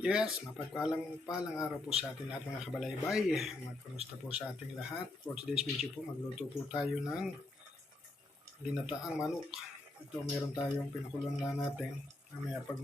Yes, mapagpalang palang araw po sa ating lahat mga kabalaybay. Magkamusta po sa ating lahat. For today's video po, magluto po tayo ng ginataang manok. Ito, meron tayong pinakulang na natin. Mamaya pag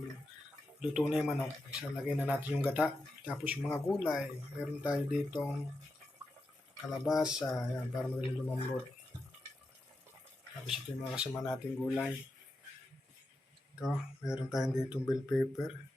luto na yung manok, isalagay na natin yung gata. Tapos yung mga gulay, meron tayo ditong kalabasa, yan, para madali lumambot. Tapos ito yung mga kasama nating gulay. Ito, meron tayong ditong bell pepper.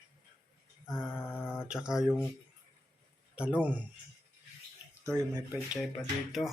Ah, tsaka yung talong. Ito yung may pechay pa dito.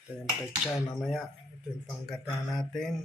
Ito yung pechay mamaya. Ito yung panggata natin.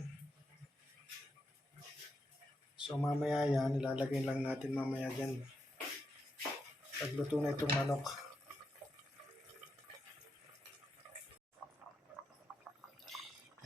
So mamaya yan, ilalagay lang natin mamaya dyan. Pagluto na itong manok.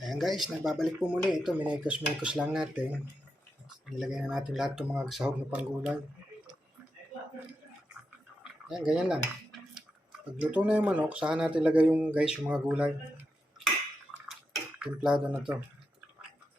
Ayan guys, nagbabalik po muli. Ito, minekos-mekos lang natin. Nilagay na natin lahat ng mga sahog na panggulay. Yan, ganyan lang. Pagluto na yung manok, saka natin lagay yung guys, yung mga gulay. Templado na to.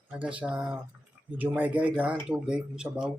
Hanggang sa medyo may gaiga ang tubig, yung sabaw.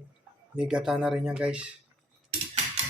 May gata na rin yan guys.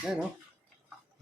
Yan no.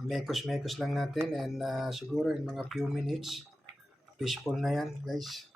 Mekos-mekos lang natin and ah, siguro in mga few minutes, peaceful na yan guys.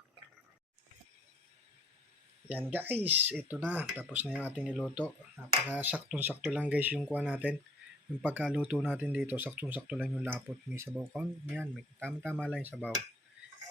Yan guys, ito na. Tapos na yung ating niluto. Napaka saktong-sakto lang guys yung kuha natin. Yung pagkaluto natin dito, saktong-sakto lang yung lapot. May sabaw ka. Yan, may tama-tama lang yung sabaw.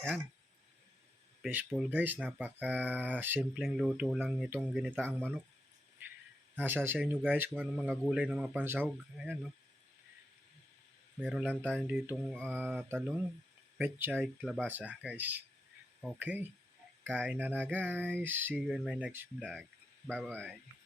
Yan. Peaceful guys. Napaka simpleng luto lang itong ginitaang manok. Nasa sa inyo guys kung anong mga gulay ng mga pansahog. Ayan no. Meron lang tayong ditong ah, talong, pechay, klabasa guys. Okay. Kain na na guys. See you in my next vlog. Bye-bye.